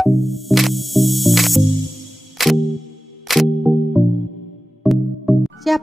Siapa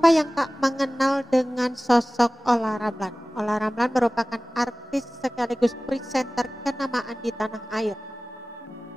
yang tak mengenal dengan sosok Ola Ramlan? Ola Ramlan merupakan artis sekaligus presenter kenamaan di tanah air.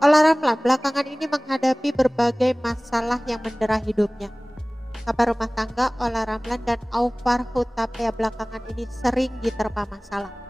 Ola Ramlan belakangan ini menghadapi berbagai masalah yang mendera hidupnya. Kabar rumah tangga Ola Ramlan dan Aufar Hutapea belakangan ini sering diterpa masalah.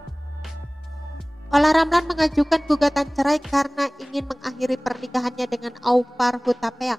Ola Ramlan mengajukan gugatan cerai karena ingin mengakhiri pernikahannya dengan Aufar Hutapea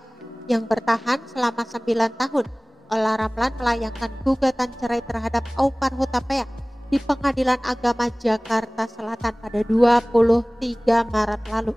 yang bertahan selama 9 tahun Ola Ramlan melayangkan gugatan cerai terhadap Aupar Hutapea di Pengadilan Agama Jakarta Selatan pada 23 Maret lalu.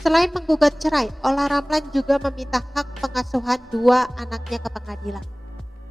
Selain menggugat cerai, Ola Ramlan juga meminta hak pengasuhan dua anaknya ke pengadilan.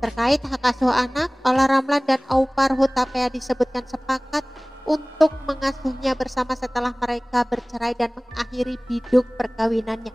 Terkait hak asuh anak, Ola Ramlan dan Aupar Hutapea disebutkan sepakat untuk mengasuhnya bersama setelah mereka bercerai dan mengakhiri biduk perkawinannya.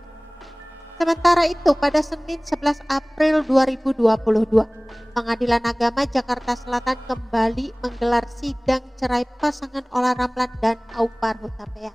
Sementara itu, pada Senin 11 April 2022, Pengadilan Agama Jakarta Selatan kembali menggelar sidang cerai pasangan Ola Ramlan dan Aupar Hutapea.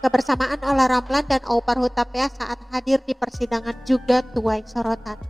Kebersamaan Ola Ramlan dan Aupar Hutapea saat hadir di persidangan juga tuai sorotan.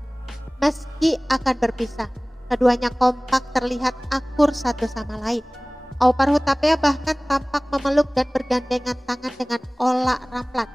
Meski akan berpisah, keduanya kompak terlihat akur satu sama lain. Aupar Hutapea bahkan tampak memeluk dan bergandengan tangan dengan Ola Ramlan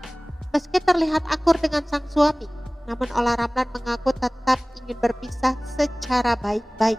Meski terlihat akur dengan sang suami, namun Ola Ramlan mengaku tetap ingin berpisah secara baik-baik.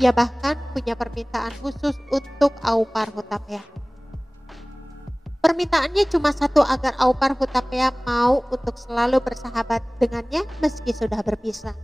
Ia bahkan punya permintaan khusus untuk Aupar Hutapea. Permintaannya cuma satu agar Aupar Hutapea mau untuk selalu bersahabat dengannya meski sudah berpisah.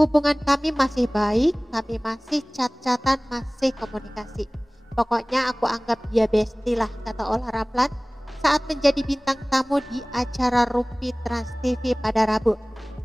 Hubungan kami masih baik, kami masih cat-catan, masih komunikasi. Pokoknya aku anggap dia bestie lah, kata Ola Ramlan saat menjadi bintang tamu di acara Rumpi Trans TV pada Rabu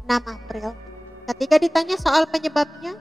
6 April. Ketika ditanya soal penyebabnya,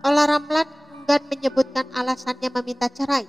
Ola Ramlan enggan menyebutkan alasannya meminta cerai.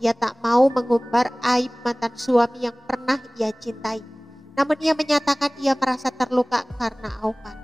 Ia tak mau mengumbar aib mantan suami yang pernah ia cintai. Namun ia menyatakan ia merasa terluka karena Aufan.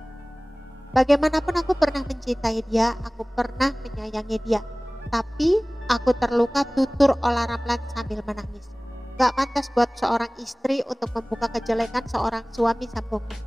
Bagaimanapun aku pernah mencintai dia, aku pernah menyayangi dia. Tapi aku terluka tutur Ola Ramlan sambil menangis. Gak pantas buat seorang istri untuk membuka kejelekan seorang suami sambungnya.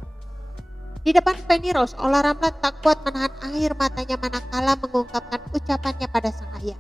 Di depan Penny Rose, Ola Ramlan tak kuat menahan air matanya manakala mengungkapkan ucapannya pada sang ayah.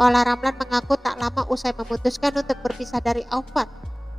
Ola Ramlan mengaku tak lama usai memutuskan untuk berpisah dari Aufat.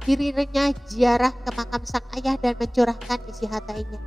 Dirinya ziarah ke makam sang ayah dan mencurahkan isi hatinya.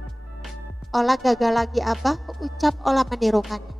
Ola gagal lagi abah, ucap Ola menirukannya.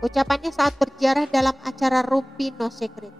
Ucapannya saat berziarah dalam acara Rumpi No Secret.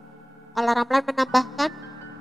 Ola Ramlan menambahkan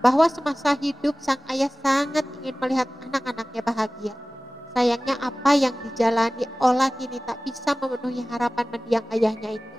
bahwa semasa hidup sang ayah sangat ingin melihat anak-anaknya bahagia. Sayangnya apa yang dijalani Ola kini tak bisa memenuhi harapan mendiang ayahnya itu.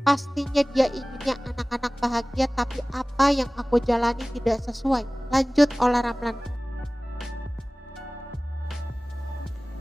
Pastinya dia inginnya anak-anak bahagia tapi apa yang aku jalani tidak sesuai. Lanjut Ola Ramlan.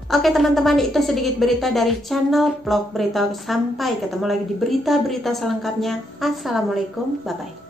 Oke teman-teman itu sedikit berita dari channel vlog berita sampai ketemu lagi di berita-berita selengkapnya. Assalamualaikum bye bye.